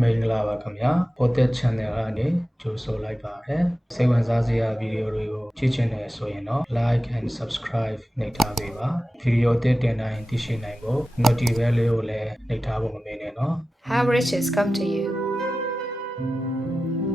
မင်္ဂလာပါခင်ဗျာ Potet Channel ကနေကြိုဆိုလိုက်ပါတယ်စိတ်ဝင်စားစရာဗီဒီယိုတွေကိုကြည့်ချင်တယ်ဆိုရင်တော့ like and subscribe နှိပ်ထားပေးပါဗီဒီယိုတင်တင်တိုင်းသိရှိနိုင်ဖို့ notification bell လေးကိုလည်းနှိပ်ထားဖို့မမေ့နဲ့နော် How riches come to you.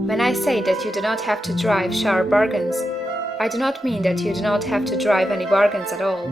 When I say that you do not have to drive sharp bargains, I do not mean that you do not have to drive any bargains at all,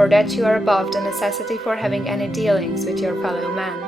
or that you are above the necessity for having any dealings with your fellow man.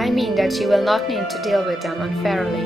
I mean that you will not need to deal with them unfairly.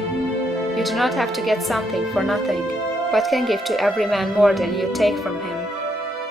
You do not have to get something for nothing, but can give to every man more than you take from him.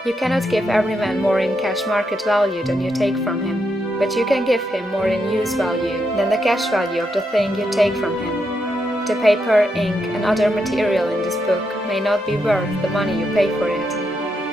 You cannot give every man more in cash market value than you take from him, but you can give him more in use value than the cash value of the thing you take from him. The paper, ink, and other material in this book may not be worth the money you pay for it,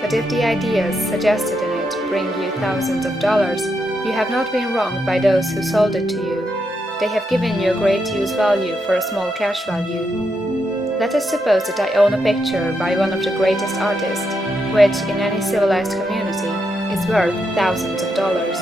but if the ideas suggested in it bring you thousands of dollars, you have not been wronged by those who sold it to you. They have given you a great use value for a small cash value. Let us suppose that I own a picture by one of the greatest artists, which, in any civilized community, is worth thousands of dollars.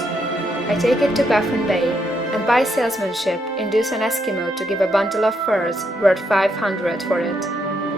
I take it to Baffin Bay, and by salesmanship induce an Eskimo to give a bundle of furs worth 500 for it.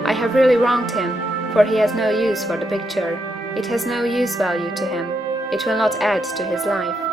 I have really wronged him, for he has no use for the picture. It has no use value to him. It will not add to his life.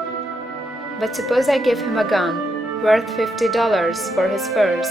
But suppose I give him a gun, worth $50 for his furs.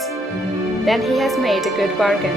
Then he has made a good bargain.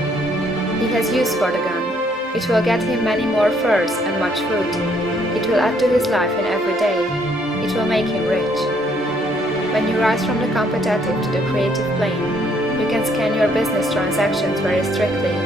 He has use for the gun. It will get him many more furs and much food. It will add to his life in every day. It will make him rich. When you rise from the competitive to the creative plane, you can scan your business transactions very strictly.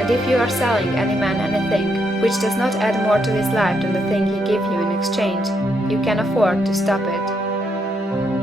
And if you are selling any man anything which does not add more to his life than the thing he gives you in exchange, you can afford to stop it.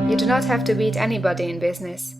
You do not have to beat anybody in business.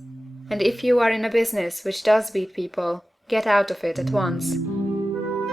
And if you are in a business which does beat people, get out of it at once.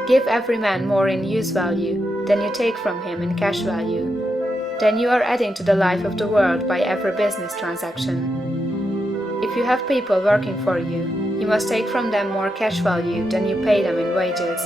Give every man more in use value than you take from him in cash value. Then you are adding to the life of the world by every business transaction. If you have people working for you, you must take from them more cash value than you pay them in wages.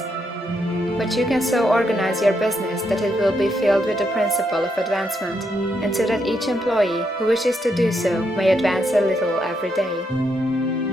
But you can so organize your business that it will be filled with the principle of advancement, and so that each employee who wishes to do so may advance a little every day.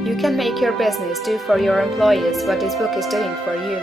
You can make your business do for your employees what this book is doing for you.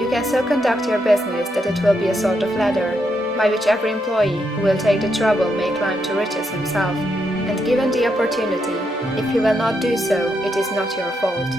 You can so conduct your business that it will be a sort of ladder, by which every employee who will take the trouble may climb to riches himself, and given the opportunity, if he will not do so, it is not your fault.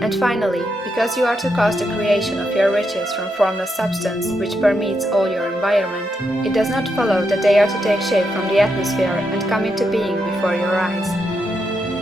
And finally, because you are to cause the creation of your riches from formless substance which permeates all your environment, it does not follow that they are to take shape from the atmosphere and come into being before your eyes.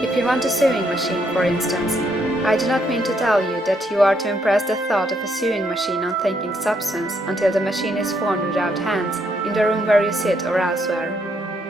If you want a sewing machine, for instance, I do not mean to tell you that you are to impress the thought of a sewing machine on thinking substance until the machine is formed without hands, in the room where you sit or elsewhere.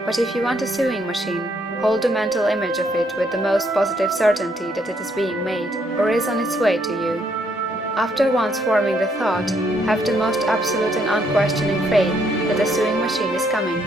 But if you want a sewing machine, hold the mental image of it with the most positive certainty that it is being made, or is on its way to you. After once forming the thought, have the most absolute and unquestioning faith that the sewing machine is coming.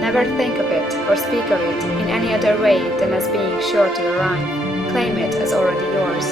Never think of it or speak of it in any other way than as being sure to arrive. Claim it as already yours.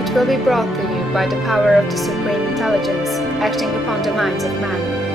It will be brought to you by the power of the Supreme Intelligence acting upon the minds of men.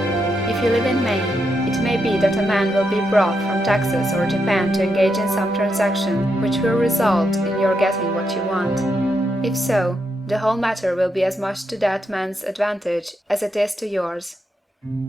If you live in Maine, it may be that a man will be brought from Texas or Japan to engage in some transaction which will result in your getting what you want. If so, the whole matter will be as much to that man's advantage as it is to yours.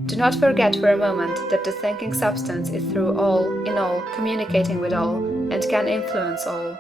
Do not forget for a moment that the thinking substance is through all, in all, communicating with all, and can influence all.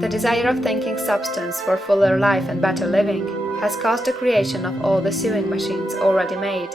The desire of thinking substance for fuller life and better living has caused the creation of all the sewing machines already made,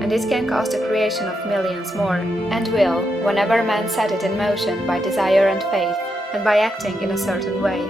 and it can cause the creation of millions more, and will, whenever man set it in motion by desire and faith, and by acting in a certain way.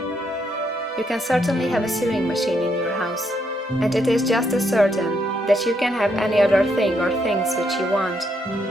You can certainly have a sewing machine in your house, and it is just as certain that you can have any other thing or things which you want,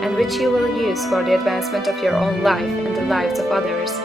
and which you will use for the advancement of your own life and the lives of others.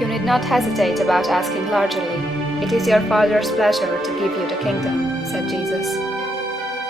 You need not hesitate about asking largely. It is your Father's pleasure to give you the kingdom, said Jesus.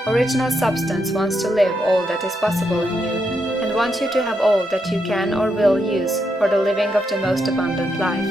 Original substance wants to live all that is possible in you, and wants you to have all that you can or will use for the living of the most abundant life.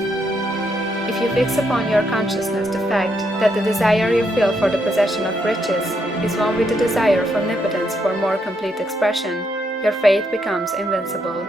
If you fix upon your consciousness the fact that the desire you feel for the possession of riches is one with the desire of omnipotence for more complete expression, your faith becomes invincible.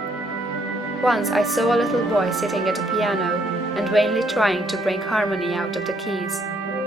Once I saw a little boy sitting at a piano, and vainly trying to bring harmony out of the keys.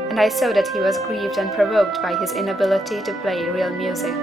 And I saw that he was grieved and provoked by his inability to play real music.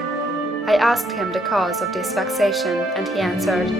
I asked him the cause of this vexation, and he answered,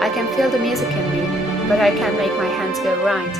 I can feel the music in me, but I can't make my hands go right.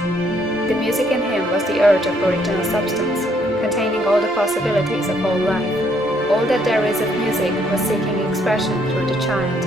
The music in him was the urge of original substance, containing all the possibilities of all life. All that there is of music was seeking expression through the child.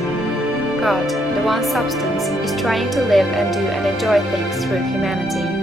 God, the one substance, is trying to live and do and enjoy things through humanity.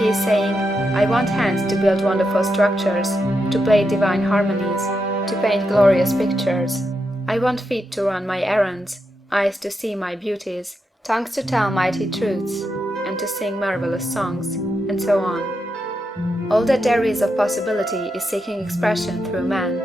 He is saying, I want hands to build wonderful structures, to play divine harmonies, to paint glorious pictures. I want feet to run my errands, eyes to see my beauties, tongues to tell mighty truths, and to sing marvelous songs, and so on. All that there is of possibility is seeking expression through man.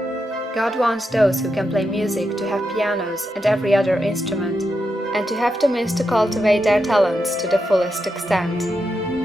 God wants those who can play music to have pianos and every other instrument, and to have the means to cultivate their talents to the fullest extent.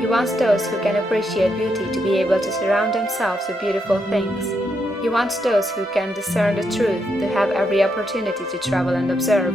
He wants those who can appreciate beauty to be able to surround themselves with beautiful things. He wants those who can discern the truth to have every opportunity to travel and observe.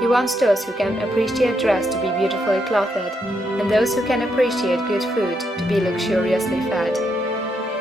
He wants those who can appreciate dress to be beautifully clothed, and those who can appreciate good food to be luxuriously fed.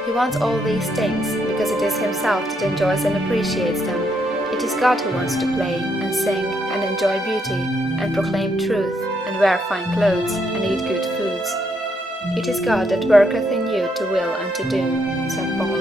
He wants all these things because it is Himself that enjoys and appreciates them. It is God who wants to play and sing and enjoy beauty and proclaim truth and wear fine clothes and eat good foods. It is God that worketh in you to will and to do, said Paul.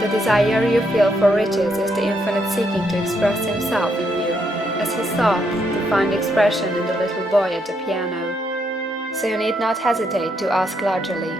The desire you feel for riches is the infinite seeking to express Himself in you, as He sought to find expression in the little boy at the piano. So you need not hesitate to ask largely.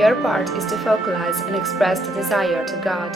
Your part is to focalize and express the desire to God.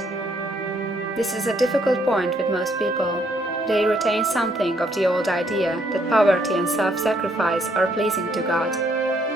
This is a difficult point with most people. They retain something of the old idea that poverty and self sacrifice are pleasing to God.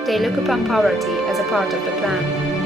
They look upon poverty as a part of the plan,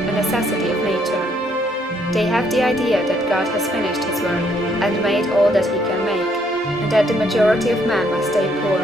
a necessity of nature. They have the idea that God has finished his work and made all that he can make, and that the majority of men must stay poor,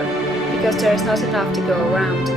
because there is not enough to go around.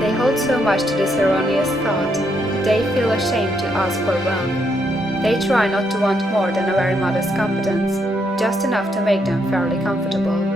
They hold so much to this erroneous thought that they feel ashamed to ask for wealth. They try not to want more than a very modest competence, just enough to make them fairly comfortable.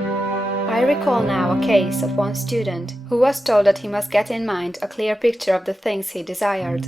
I recall now a case of one student who was told that he must get in mind a clear picture of the things he desired,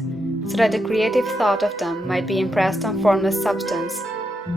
so that the creative thought of them might be impressed on formless substance.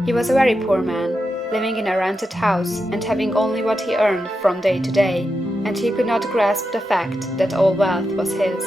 He was a very poor man, living in a rented house and having only what he earned from day to day, and he could not grasp the fact that all wealth was his.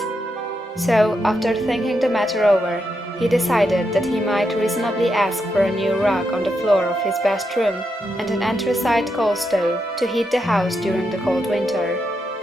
So, after thinking the matter over, he decided that he might reasonably ask for a new rug on the floor of his best room and an anthracite coal stove to heat the house during the cold winter.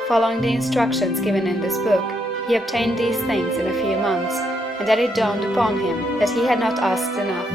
Following the instructions given in this book, he obtained these things in a few months, and then it dawned upon him that he had not asked enough.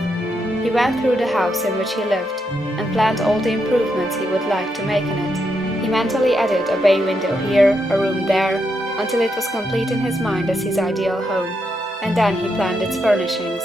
He went through the house in which he lived, and planned all the improvements he would like to make in it. He mentally added a bay window here, a room there, until it was complete in his mind as his ideal home and then he planned its furnishings.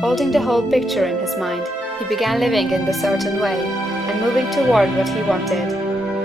Holding the whole picture in his mind, he began living in the certain way, and moving toward what he wanted.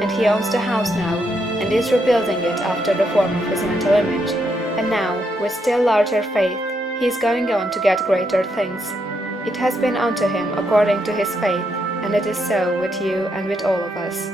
And he owns the house now, and is rebuilding it after the form of his mental image. And now, with still larger faith, he is going on to get greater things. It has been unto him according to his faith, and it is so with you and with all of us.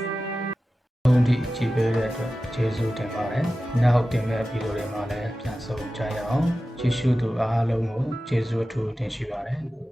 လုံးထိကြည်ပေးတဲ့အတွက်ကျေးဇူးတင်ပါတယ်။နောက်တင်မဲ့ဗီဒီယိုတွေမှာလည်းပြန်ဆုံကြရအောင်။ကြည့်ရှုသူအားလုံးကိုကျေးဇူးအထူးတင်ရှိပါတယ်။